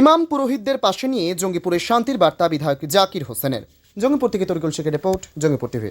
ইমাম পুরোহিতদের পাশে নিয়ে জঙ্গিপুরের শান্তির বার্তা বিধায়ক জাকির হোসেনের। জঙ্গিপুর থেকে তরিকুল শেখের রিপোর্ট জঙ্গিপুর টিভি।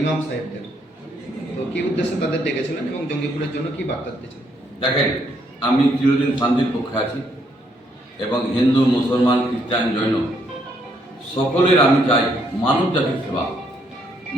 ইমাম সাহেবদের। তো কি উদ্দেশ্যে তাদের ডেকেছিলেন এবং জঙ্গিপুরের জন্য কি বার্তা দিয়েছিলেন দেখেন আমি চিরদিন শান্তির পক্ষে আছি এবং হিন্দু মুসলমান খ্রিস্টান জৈন সকলের আমি চাই মানব জাতির সেবা।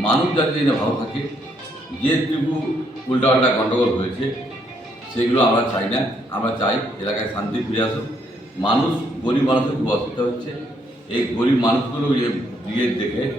মানব জাতি যেন ভালো থাকে যেটুকু উল্টাপাল্টা গণ্ডগোল হয়েছে, সেগুলো আমরা চাই না। আমরা চাই এলাকায় শান্তি ফিরে আসুক। মানুষ, গরিব মানুষের খুব অসুবিধা হচ্ছে। এই গরিব মানুষগুলো দিয়ে দেখে,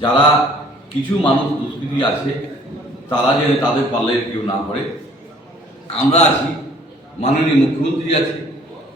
যারা কিছু মানুষ দুষ্কৃতি আছে, তারা যেন তাদের পাল্লায় কেউ না করে আমরা আছি, মাননীয় মুখ্যমন্ত্রী আছে।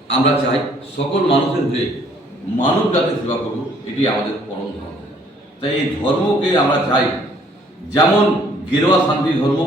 আমরা চাই সকল মানুষের হয়ে মানব জাতির সেবা করব এটি আমাদের পরম ধর্ম। তাই এই ধর্মকে আমরা চাই। যেমন গেরুয়া শান্তি ধর্ম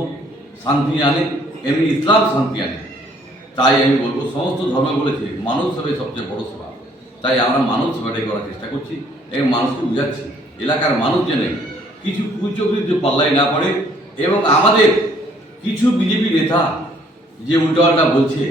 শান্তি আনে, এমনি ইসলাম শান্তি আনে। তাই আমি বলব, সমস্ত ধর্ম বলেছে, মানব সেবাই সবচেয়ে বড় সেবা। তাই আমরা মানব সেবাটাই করার চেষ্টা করছি, এবং মানুষকে বুঝাচ্ছি, এলাকার মানুষ জেনে কিছু কুচক্রিতে পাল্লাই না পড়ে, এবং আমাদের কিছু বিজেপি নেতা যে উল্টোপাল্টা বলছে,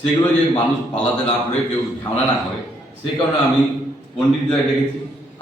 সেগুলো যে মানুষ পালাতে না করে কেউ ঝামেলা না করে সেই কারণে আমি পণ্ডিতদের ডেকেছি,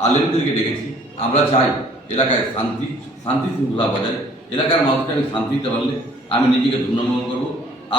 আলেমদেরকে ডেকেছি। আমরা চাই এলাকায় শান্তি শান্তি শৃঙ্খলা বজায় এলাকার মানুষকে আমি শান্তি দিতে পারলে আমি নিজেকে ধন্যমন করব।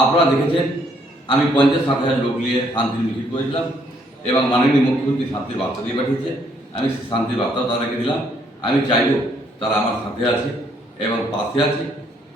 আপনারা দেখেছেন, আমি পঞ্চাশ সাত হাজার লোক নিয়ে শান্তির মিছিল করেছিলাম এবং মাননীয় মুখ্যমন্ত্রী শান্তির বার্তা দিয়ে পাঠিয়েছে। আমি সেই শান্তির বার্তাও তাদেরকে দিলাম। আমি চাইব তারা আমার সাথে আছে এবং পাশে আছে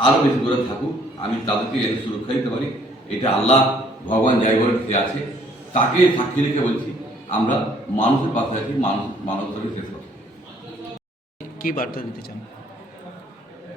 আরও বেশি করে থাকুক। আমি তাদেরকে যেন সুরক্ষা দিতে পারি। এটা আল্লাহ ভগবান যাই বলেন সে আছে। তাকে সাক্ষী রেখে বলছি, আমরা মানুষের পাশে আছি, মানুষ মানবতাকে শেষ কি বার্তা দিতে চান?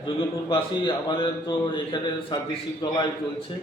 যোগীপুরবাসী আমাদের তো এখানে শান্তি শৃঙ্খলায় চলছে।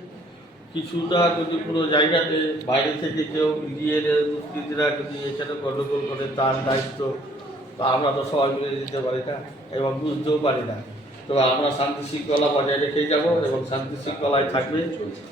কিছুটা যদি পুরো জায়গাতে বাইরে থেকে কেউ গিয়ে দুষ্কৃতীরা যদি এখানে গণ্ডগোল করে, তার দায়িত্ব তো আমরা তো সবাই মিলে দিতে পারি না এবং বুঝতেও পারি না। তো আমরা শান্তি শৃঙ্খলা বজায় রেখে যাব এবং শান্তি শৃঙ্খলায় থাকবে।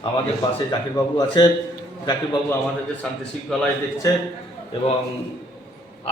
আমাদের পাশে জাকিরবাবু আছেন। জাকিরবাবু আমাদেরকে শান্তি শৃঙ্খলায় দেখছেন এবং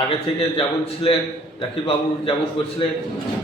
আগে থেকে যেমন ছিলেন, জাকিরবাবু যেমন করছিলেন,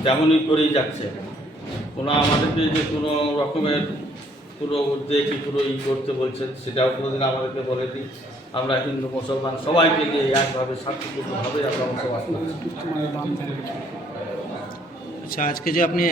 তেমনই করেই যাচ্ছে। কোনো আমাদেরকে যে কোনো রকমের পুরো উদ্বেগ পুরো ই করতে বলছেন সেটাও কোনোদিন আমাদেরকে বলে বলেনি। আমরা হিন্দু মুসলমান সবাইকে নিয়ে একভাবে শান্তিপূর্ণভাবে আমরা বসবাস করছি। আচ্ছা আজকে যে আপনি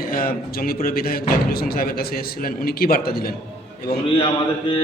জঙ্গিপুরের বিধায়ক জাকির হোসেন সাহেবের কাছে এসেছিলেন উনি কি বার্তা দিলেন? এবং উনি আমাদেরকে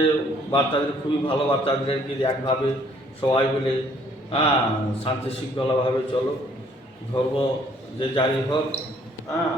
বার্তা দিলেন খুবই ভালো বার্তা দিলেন কি একভাবে সবাই বলে হ্যাঁ শান্তি শৃঙ্খলাভাবে চলো ধর্ম যে জারি হোক হ্যাঁ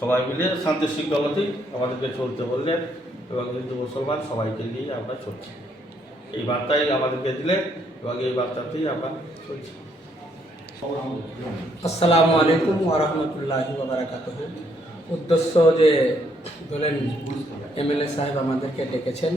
সবাই মিলে শান্তি শৃঙ্খলাতেই আমাদেরকে চলতে বললেন এবং হিন্দু মুসলমান সবাইকে নিয়ে আমরা চলছি। এই বার্তাই আমাদেরকে দিলেন এবং এই বার্তাতেই আমরা চলছি। আসসালামু আলাইকুম ওরহমতুল্লাহি বারাকাতুহ। উদ্দেশ্য যে বলেন এমএলএ সাহেব আমাদেরকে ডেকেছেন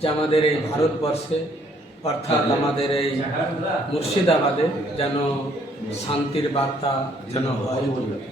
যে আমাদের এই ভারতবর্ষে অর্থাৎ আমাদের এই মুর্শিদাবাদে যেন শান্তির বার্তা যেন হয়।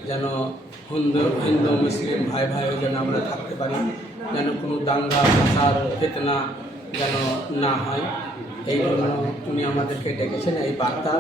যেন হিন্দু হিন্দু মুসলিম ভাই ভাই যেন আমরা থাকতে পারি যেন কোনো দাঙ্গা ফাসার ফেতনা যেন না হয়। এই জন্য উনি আমাদেরকে ডেকেছেন এই বার্তা।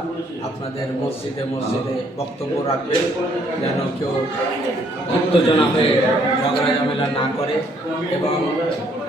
আপনাদের মসজিদে মসজিদে বক্তব্য রাখবেন যেন কেউ উত্তেজনা হয়ে ঝগড়া ঝামেলা না করে। এবং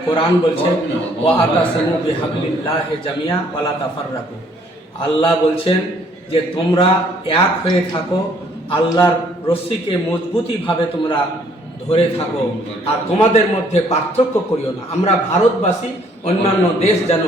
কোরআন বলছে ওয়াহাতা সেমু বিহাবলিল্লাহ জামিয়া ওয়ালা তাফার রাখো আল্লাহ বলছেন যে তোমরা এক হয়ে থাকো, আল্লাহর রশ্মিকে মজবুতিভাবে তোমরা ধরে থাকো আর তোমাদের মধ্যে পার্থক্য করিও না। আমরা ভারতবাসী, অন্যান্য দেশ যেন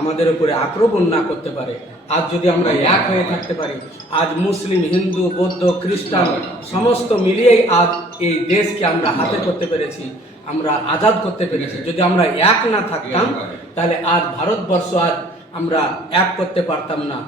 আমাদের উপরে আক্রমণ না করতে পারে। আজ যদি আমরা এক হয়ে থাকতে পারি, আজ মুসলিম, হিন্দু, বৌদ্ধ, খ্রিস্টান সমস্ত মিলিয়েই আজ এই দেশকে আমরা হাতে করতে পেরেছি, আমরা আজাদ করতে পেরেছি। যদি আমরা এক না থাকতাম, তাহলে আজ ভারতবর্ষ আজ আমরা এক করতে পারতাম না।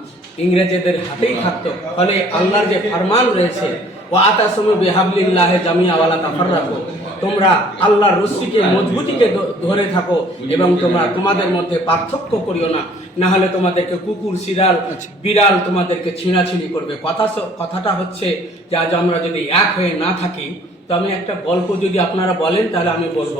ইংরেজদের হাতেই থাকতো। ফলে আল্লাহর যে ফরমান রয়েছে ও আতাসমে বেহাবলিল্লাহে জামিয়া ওয়ালা তাফার রাখো তোমরা আল্লাহর রশ্মিকে, মজবুতিকে ধরে থাকো এবং তোমরা তোমাদের মধ্যে পার্থক্য করিও না। না হলে তোমাদেরকে কুকুর শিরাল বিড়াল তোমাদেরকে ছিঁড়াছিঁড়ি করবে। কথা কথাটা হচ্ছে যে, আজ আমরা যদি এক হয়ে না থাকি, তো আমি একটা গল্প যদি আপনারা বলেন, তাহলে আমি বলব।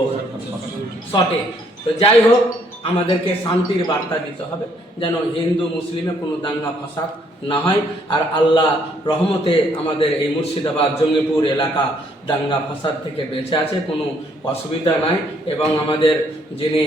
শটে তো যাই হোক আমাদেরকে শান্তির বার্তা দিতে হবে, যেন হিন্দু, মুসলিমে কোনো দাঙ্গা ফাসাদ না হয়। আর আল্লাহ রহমতে আমাদের এই মুর্শিদাবাদ, জঙ্গিপুর এলাকা দাঙ্গা ফাসাদ থেকে বেঁচে আছে, কোনো অসুবিধা নাই। এবং আমাদের যিনি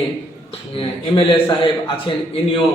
এমএলএ সাহেব আছেন, ইনিও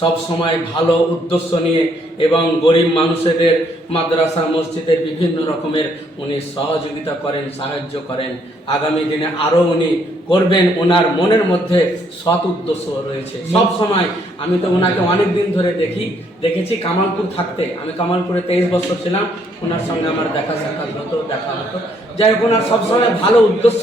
সব সময় ভালো উদ্দেশ্য নিয়ে এবং গরিব মানুষদের মাদ্রাসা, মসজিদের বিভিন্ন রকমের উনি সহযোগিতা করেন, সাহায্য করেন। আগামী দিনে আরও উনি করবেন ওনার মনের মধ্যে সৎ উদ্দেশ্য রয়েছে। সব সময় আমি তো ওনাকে অনেক দিন ধরে দেখি, দেখেছি কামালপুর থাকতে। আমি কামালপুরে তেইশ বছর ছিলাম ওনার সঙ্গে আমার দেখা সাক্ষাৎ হতো, দেখা হতো। যাই হোক ওনার সবসময় ভালো উদ্দেশ্য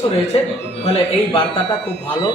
রয়েছে, ফলে এই বার্তাটা খুব ভালো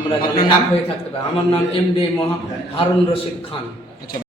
আমরা জানি। নাম? হয়ে থাকতে পারি আমার নাম এম ডি মহা হারুন রশিদ খান।